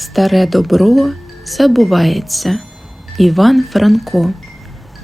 Старе добро забувається. Іван Франко.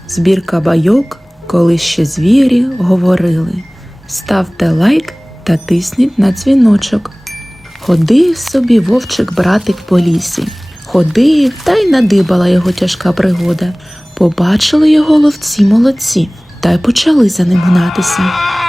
Збірка байок, коли ще звірі говорили. Ставте лайк та тисніть на дзвіночок. Ходив собі вовчик братик по лісі. Ходив та й надибала його тяжка пригода. Побачили його ловці молодці, та й почали за ним гнатися.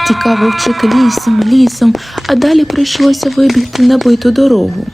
Тікав вовчик лісом, лісом, а далі прийшлося вибігти на биту дорогу.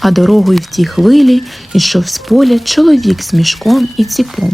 А дорогою в тій хвилі йшов з поля чоловік з мішком і ціпом.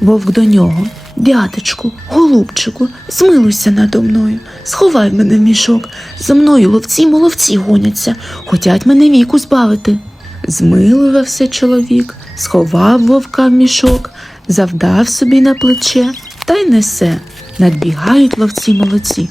Вовк до нього. Дятечку, голубчику, змилуйся надо мною, сховай мене в мішок. За мною ловці моловці гоняться, хотять мене віку збавити. Змилувався чоловік, сховав вовка в мішок, завдав собі на плече та й несе. Надбігають ловці молодці.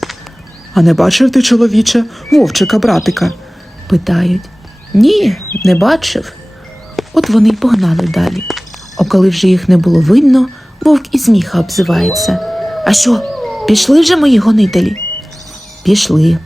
А не бачив ти, чоловіче, вовчика братика? Питають. Ні, не бачив. От вони й погнали далі. А коли вже їх не було видно, вовк із міха обзивається. А що, пішли вже мої гонителі? Пішли.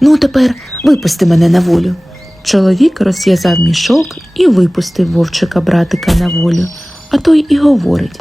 Ну, тепер випусти мене на волю. Чоловік розв'язав мішок і випустив вовчика братика на волю, а той і говорить.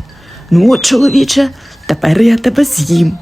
Ну, от, чоловіче, тепер я тебе з'їм.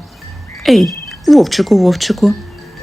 Ей, вовчику, вовчику,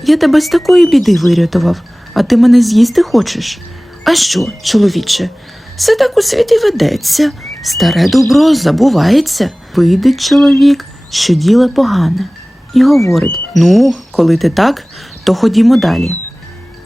я тебе з такої біди вирятував, а ти мене з'їсти хочеш. А що, чоловіче, все так у світі ведеться, старе добро забувається. Вийде чоловік, що діло погане, і говорить: Ну, коли ти так, то ходімо далі.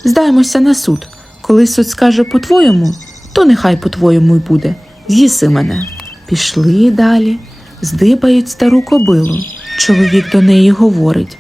Здаймося на суд. Коли суд скаже по-твоєму, то нехай по-твоєму й буде. З'їси мене. Пішли далі, здибають стару кобилу. Чоловік до неї говорить: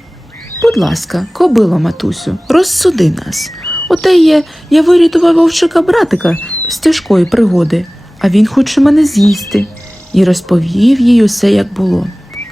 Будь ласка, кобило, матусю, розсуди нас. Оте є, я вирятував вовчика братика з тяжкої пригоди, а він хоче мене з'їсти. І розповів їй усе, як було.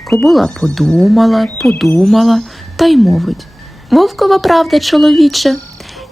Кобила подумала, подумала та й мовить. Вовкова правда, чоловіче.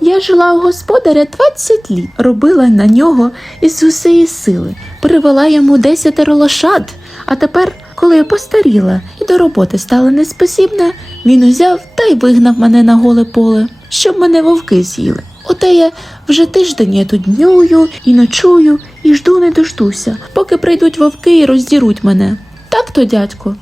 Я жила у господаря 20 літ, робила на нього із усієї сили, привела йому десятеро лошад. А тепер, коли я постаріла і до роботи стала неспосібна, він узяв та й вигнав мене на голе поле, щоб мене вовки з'їли. Оте я вже тиждень я тут днюю і ночую, і жду не дождуся, поки прийдуть вовки і роздіруть мене. Так то, дядько,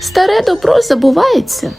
старе добро забувається.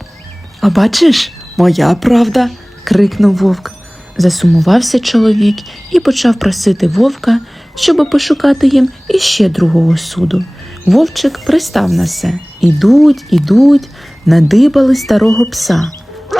А бачиш, моя правда. крикнув вовк. Засумувався чоловік і почав просити вовка, щоби пошукати їм іще другого суду. Вовчик пристав на се. Ідуть, ідуть, надибали старого пса.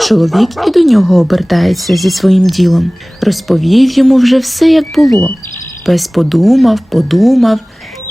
Чоловік і до нього обертається зі своїм ділом. Розповів йому вже все, як було. Пес подумав, подумав.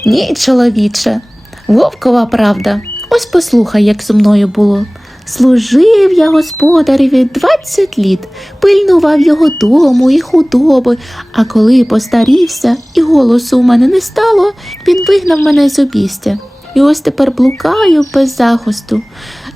Ні, чоловіче, вовкова правда. Ось послухай, як зо мною було. Служив я господареві 20 літ, пильнував його дому і худоби, а коли постарівся і голосу у мене не стало, він вигнав мене з обістя. І ось тепер блукаю без захисту.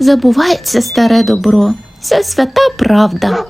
Забувається старе добро. Це свята правда.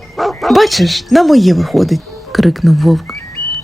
Бачиш, на моє виходить. крикнув вовк.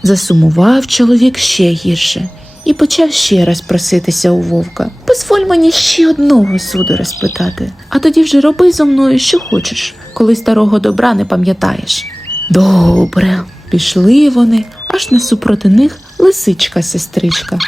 Засумував чоловік ще гірше і почав ще раз проситися у вовка. Позволь мені ще одного суду розпитати, а тоді вже роби зо мною, що хочеш, коли старого добра не пам'ятаєш. Добре, пішли вони, аж насупроти них лисичка сестричка.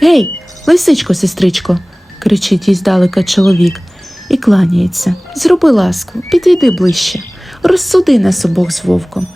Гей, лисичко, сестричко, кричить їй здалека чоловік і кланяється. Зроби ласку, підійди ближче, розсуди нас обох з вовком.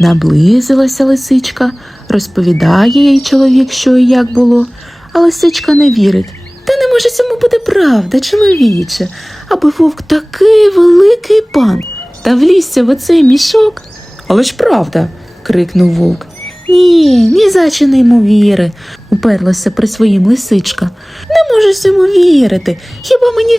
Наблизилася лисичка, розповідає їй чоловік, що і як було, а лисичка не вірить. Та не може цьому бути правда, чоловіче, аби вовк такий великий пан та влізся в оцей мішок. Але ж правда, крикнув вовк. Ні, ні за не йому віри, уперлася при своїм лисичка. Не можу цьому вірити. Хіба мені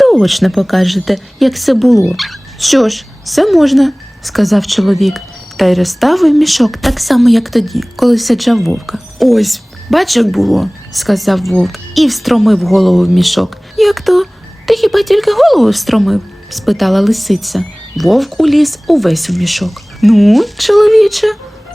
точно покажете, як це було? Що ж, все можна, сказав чоловік, та й розставив мішок так само, як тоді, коли саджав вовка. Ось, бач, як було. сказав вовк і встромив голову в мішок. Як то? Ти хіба тільки голову встромив? спитала лисиця. Вовк уліз увесь у мішок. Ну, чоловіче,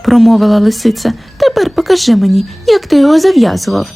промовила лисиця, тепер покажи мені, як ти його зав'язував.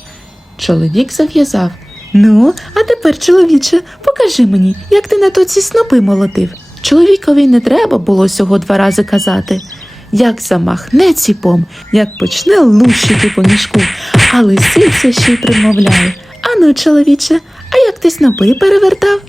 Чоловік зав'язав. Ну, а тепер, чоловіче, покажи мені, як ти на тоці снопи молотив. Чоловікові не треба було цього два рази казати. як замахне ціпом, як почне лущити по мішку, а лисиця ще й примовляє. Ану, чоловіче, а як ти снопи перевертав?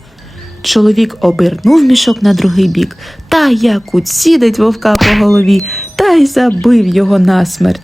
Чоловік обернув мішок на другий бік, та як уцідить вовка по голові, та й забив його насмерть.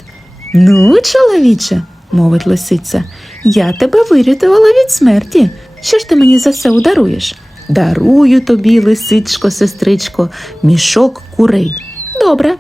Ну, чоловіче, мовить лисиця, я тебе вирятувала від смерті. Що ж ти мені за все ударуєш? Дарую тобі, лисичко, сестричко, мішок курей. Добре.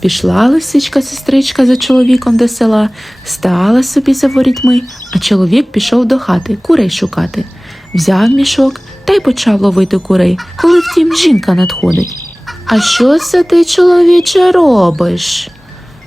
Пішла лисичка сестричка за чоловіком до села, стала собі за ворітьми, а чоловік пішов до хати курей шукати. Взяв мішок та й почав ловити курей, коли втім жінка надходить. А що це ти, чоловіче, робиш?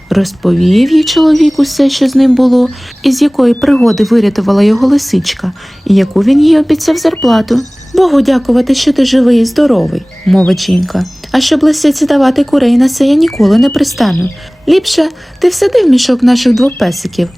Розповів їй чоловік усе, що з ним було, і з якої пригоди вирятувала його лисичка, і яку він їй обіцяв зарплату. Богу дякувати, що ти живий і здоровий, мовить жінка. А щоб лисиці давати курей на це я ніколи не пристану. Ліпше ти всади в мішок наших двох песиків.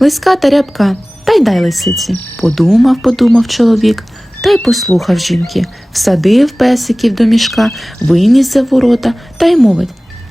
Лиска та рябка, та й дай лисиці. Подумав, подумав чоловік, та й послухав жінки, всадив песиків до мішка, виніс за ворота та й мовить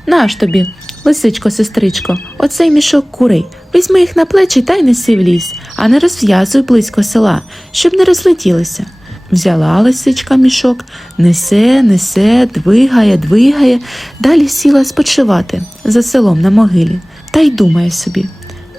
Наш тобі, лисичко, сестричко, оцей мішок курей. Візьми їх на плечі та й неси в ліс, а не розв'язуй близько села, щоб не розлетілися. Взяла лисичка мішок, несе, несе, двигає, двигає, далі сіла спочивати за селом на могилі, та й думає собі.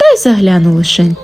Дай загляну лишень.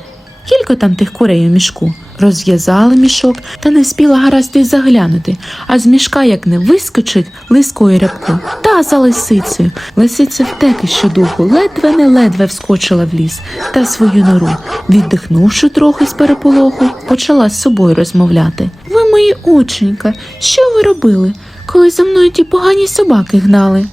Кілько там тих курей у мішку. Розв'язали мішок та не вспіла гаразд й заглянути, а з мішка як не вискочить лискою рябко, та за лисицею. Лисиця втеки щодуху, ледве не ледве вскочила в ліс та свою нору. Віддихнувши трохи з переполоху, почала з собою розмовляти. Ви мої оченька, що ви робили, коли за мною ті погані собаки гнали?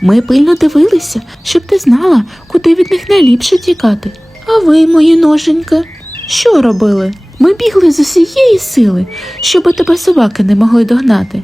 Ми пильно дивилися, щоб ти знала, куди від них найліпше тікати. А ви, мої ноженька, що робили? Ми бігли з усієї сили, щоби тебе собаки не могли догнати.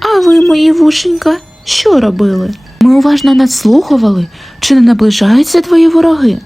А ви, мої вушенька, що робили? Ми уважно надслухували, чи не наближаються твої вороги.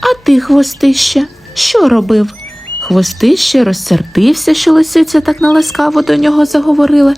А ти, хвостище, що робив? Хвостище розсердився, що лисиця так наласкаво до нього заговорила,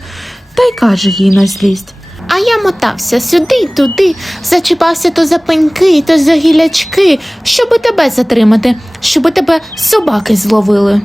та й каже їй на злість. А я мотався сюди й туди, зачіпався то за пеньки, то за гілячки, щоби тебе затримати, щоби тебе собаки зловили.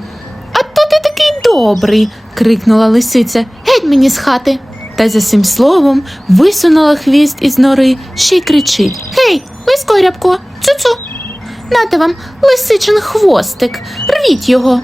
А то ти такий добрий, крикнула лисиця. Геть мені з хати. Та за цим словом висунула хвіст із нори, ще й кричить. Гей, лисько рябко, цю-цю. Нате вам лисичин хвостик, рвіть його.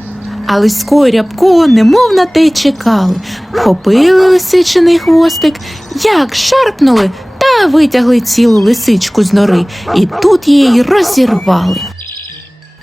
А лисько і рябко, немов на те чекали, вхопили лисичиний хвостик, як шарпнули та витягли цілу лисичку з нори, і тут її розірвали.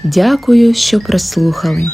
Дякую, що прослухали.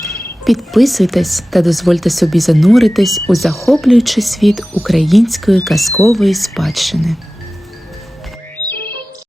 Підписуйтесь та дозвольте собі зануритись у захоплюючий світ української казкової спадщини.